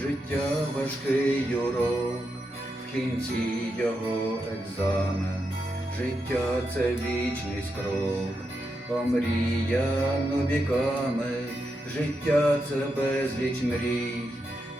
Життя важкий урок, в кінці його екзамен, життя це вічний крок омріяно віками, життя це безліч мрій,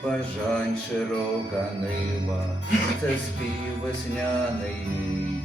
бажань широка нива, це спів весняний. Мій,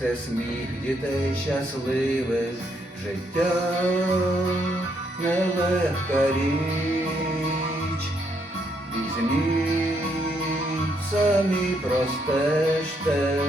це сміх дітей щасливих, життя нелегка річ. Візьміть самі простежте,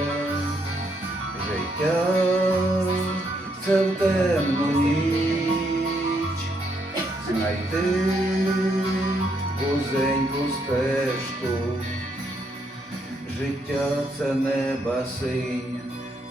життя це в темну ніч, знайти вузеньку стежку, життя це не басинь,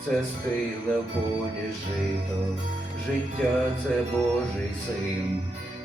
це стиле в полі жито, життя це Божий син,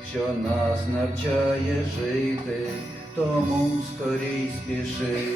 що нас навчає жити, тому скорій спіши,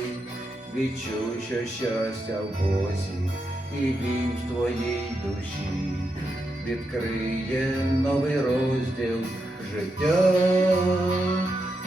відчуй, що щастя в Бозі, і він в твоїй душі відкриє новий розділ життя,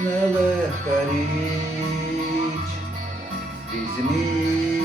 нелегка річ. Візьміть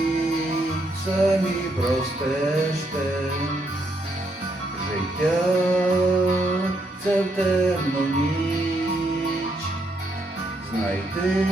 самі простежте, життя це в темну ніч, знайти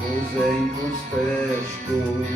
вузеньку стежку.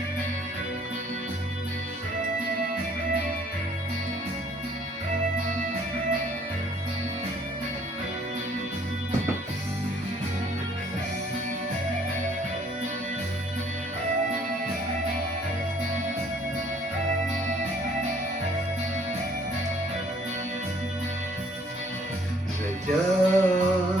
Життя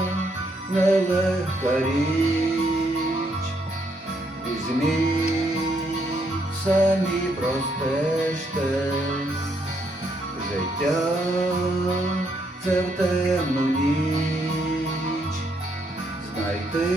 нелегка річ, візьміть самі простежте, життя. Це в темну ніч, знайти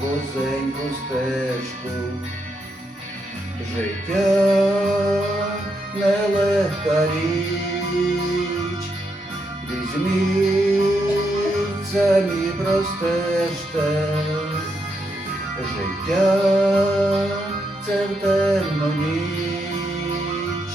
вузеньку стежку, життя нелегка річ. Самі простежте, життя це в темну ніч,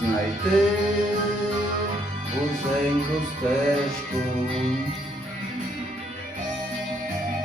знайти вузеньку стежку.